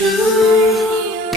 true.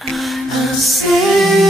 I'm saving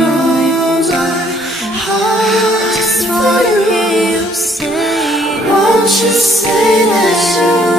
all my heart for you. Won't you say that you?